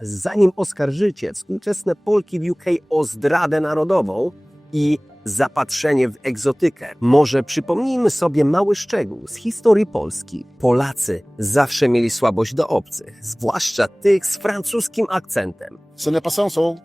Zanim oskarżycie współczesne Polki w UK o zdradę narodową i zapatrzenie w egzotykę, może przypomnijmy sobie mały szczegół z historii Polski. Polacy zawsze mieli słabość do obcych, zwłaszcza tych z francuskim akcentem. Ce n'est pas ça son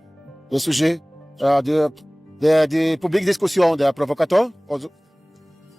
le sujet euh, de, de, de publique discussion, de provocateur.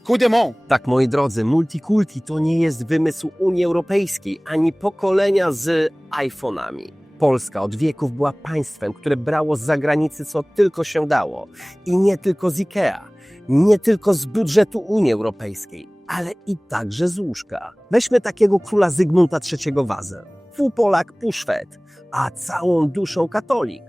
Coup de main. Tak, moi drodzy, multikulti to nie jest wymysł Unii Europejskiej ani pokolenia z iPhone'ami. Polska od wieków była państwem, które brało z zagranicy co tylko się dało. I nie tylko z IKEA, nie tylko z budżetu Unii Europejskiej, ale i także z łóżka. Weźmy takiego króla Zygmunta III Wazę. Pół Polak, Szwed, a całą duszą katolik.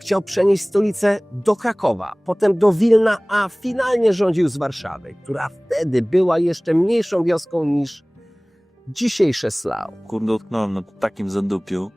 Chciał przenieść stolicę do Krakowa, potem do Wilna, a finalnie rządził z Warszawy, która wtedy była jeszcze mniejszą wioską niż dzisiejsze Slau. Kurde, utknąłem na takim zadupiu.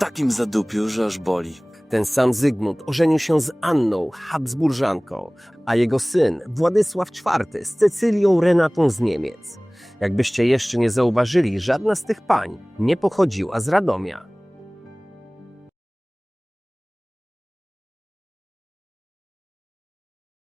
Takim zadupiu, że aż boli. Ten sam Zygmunt ożenił się z Anną, Habsburżanką, a jego syn Władysław IV z Cecylią Renatą z Niemiec. Jakbyście jeszcze nie zauważyli, żadna z tych pań nie pochodziła z Radomia.